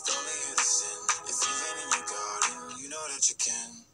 It's only listen. If you've in your garden, you know that you can.